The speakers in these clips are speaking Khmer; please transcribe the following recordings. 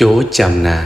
ជួចាំណា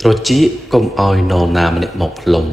ត្រចៀកកុំអោយនរណាម្នាក់មកផ្លុំ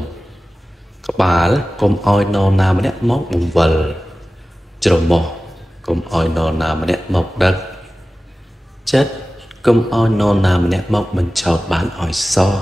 ក្បាលកុំអោយនរណាម្នាក់មកបង្វិលច្រមុះកុំអោយនរណាម្នាក់មកដឹកចិត្តកុំអោយនរណាម្នាក់មកបញ្ឆោតបានអោយសោះ